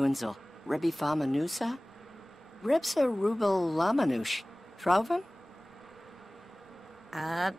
Vunzel, Rebbe Famanusa? Rebsa Rubel Lamanush, Troven? Uh.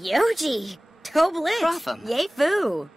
Yoji! Toblit! Tropham. Yefu!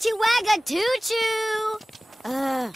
Chiwaga Choo Choo!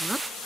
Huh?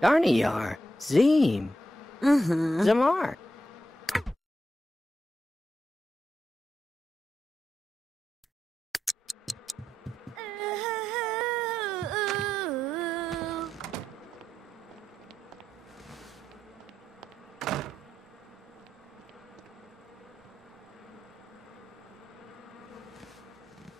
Darniyar, Zim, Uh-huh. Zamar.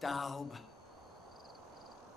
Daub.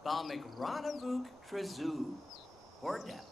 Balmik Ranavuk Trezu. Hordep.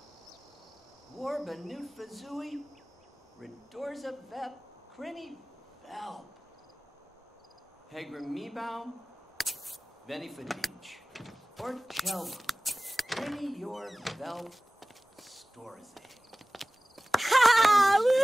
War Benut Fazui. Redorza Vep Krini Velp. Hegram Mebaum. Venifadij. Or Chelva. Krini Yor Velp Storze. Ha!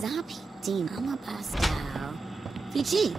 Zapi din ama pascal. Fiji.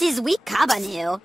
Tis we kabanu.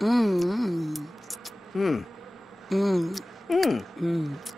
Mm. Mm. Mm. Mm. Mm.